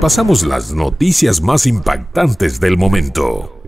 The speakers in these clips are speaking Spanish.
pasamos las noticias más impactantes del momento.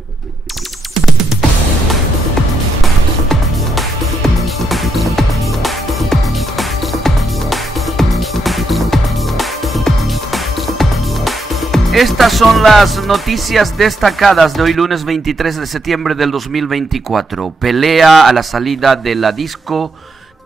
Estas son las noticias destacadas de hoy lunes 23 de septiembre del 2024. Pelea a la salida de la disco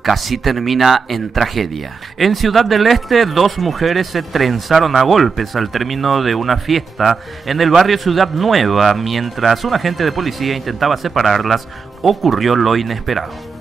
casi termina en tragedia. En Ciudad del Este, dos mujeres se trenzaron a golpes al término de una fiesta en el barrio Ciudad Nueva. Mientras un agente de policía intentaba separarlas, ocurrió lo inesperado.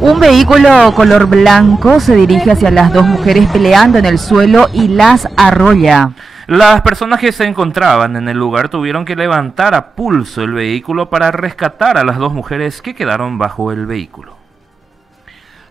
Un vehículo color blanco se dirige hacia las dos mujeres peleando en el suelo y las arrolla. Las personas que se encontraban en el lugar tuvieron que levantar a pulso el vehículo para rescatar a las dos mujeres que quedaron bajo el vehículo.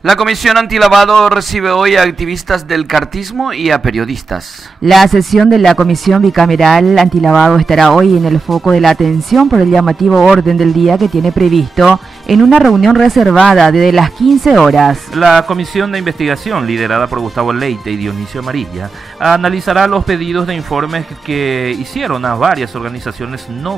La Comisión Antilavado recibe hoy a activistas del cartismo y a periodistas. La sesión de la Comisión Bicameral Antilavado estará hoy en el foco de la atención por el llamativo orden del día que tiene previsto en una reunión reservada desde las 15 horas. La Comisión de Investigación, liderada por Gustavo Leite y Dionisio Amarilla, analizará los pedidos de informes que hicieron a varias organizaciones no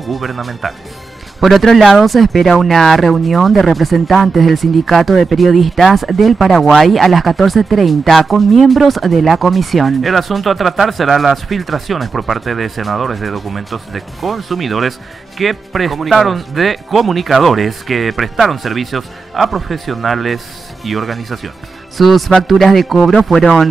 gubernamentales. Por otro lado, se espera una reunión de representantes del Sindicato de Periodistas del Paraguay a las 14.30 con miembros de la comisión. El asunto a tratar será las filtraciones por parte de senadores de documentos de consumidores que prestaron de comunicadores que prestaron servicios a profesionales y organizaciones. Sus facturas de cobro fueron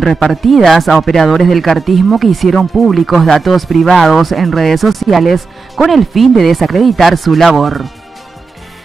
repartidas a operadores del cartismo que hicieron públicos datos privados en redes sociales con el fin de desacreditar su labor.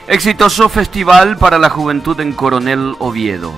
Exitoso festival para la juventud en Coronel Oviedo.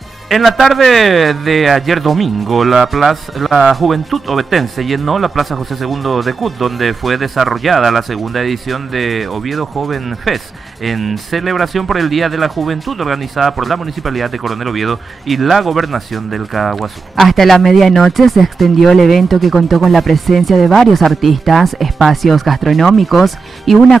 En la tarde de ayer domingo, la, plaza, la Juventud Obetense llenó la Plaza José II de Cut, donde fue desarrollada la segunda edición de Oviedo Joven Fest, en celebración por el Día de la Juventud, organizada por la Municipalidad de Coronel Oviedo y la Gobernación del Caguazú. Hasta la medianoche se extendió el evento que contó con la presencia de varios artistas, espacios gastronómicos y una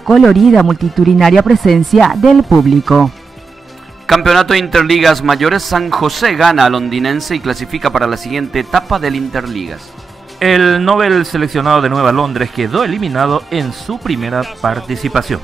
colorida multitudinaria presencia del público. Campeonato Interligas Mayores San José gana a Londinense y clasifica para la siguiente etapa del Interligas. El Nobel seleccionado de Nueva Londres quedó eliminado en su primera participación.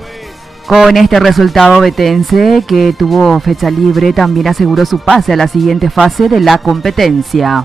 Con este resultado, Betense, que tuvo fecha libre, también aseguró su pase a la siguiente fase de la competencia.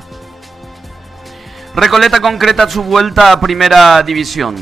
Recoleta concreta su vuelta a Primera División.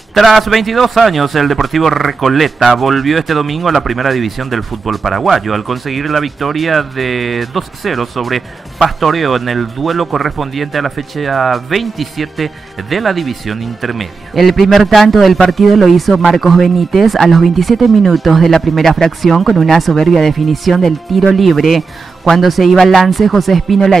Tras 22 años, el Deportivo Recoleta volvió este domingo a la primera división del fútbol paraguayo al conseguir la victoria de 2-0 sobre Pastoreo en el duelo correspondiente a la fecha 27 de la división intermedia. El primer tanto del partido lo hizo Marcos Benítez a los 27 minutos de la primera fracción con una soberbia definición del tiro libre. Cuando se iba al lance, José Espínola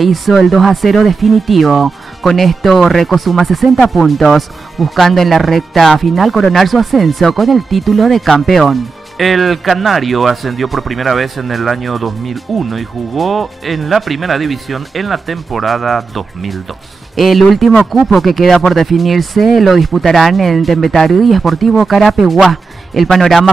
hizo el 2-0 definitivo. Con esto Reco suma 60 puntos, buscando en la recta final coronar su ascenso con el título de campeón. El Canario ascendió por primera vez en el año 2001 y jugó en la primera división en la temporada 2002. El último cupo que queda por definirse lo disputarán en Tembetario y Esportivo Carapeguá. El panorama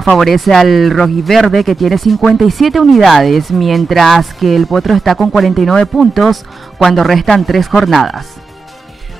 favorece al rojiverde que tiene 57 unidades, mientras que el Potro está con 49 puntos cuando restan tres jornadas.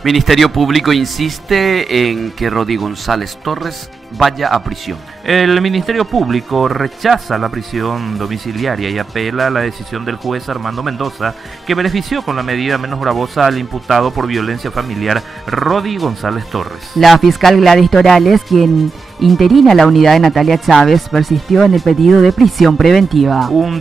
Ministerio Público insiste en que Rodi González Torres vaya a prisión. El Ministerio Público rechaza la prisión domiciliaria y apela a la decisión del juez Armando Mendoza, que benefició con la medida menos gravosa al imputado por violencia familiar Rodi González Torres. La fiscal Gladys Torales, quien interina la unidad de Natalia Chávez, persistió en el pedido de prisión preventiva. Un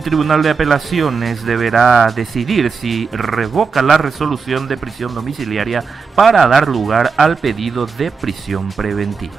tribunal de apelaciones deberá decidir si revoca la resolución de prisión domiciliaria para dar lugar al pedido de prisión preventiva.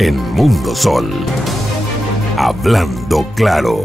En Mundo Sol, hablando claro.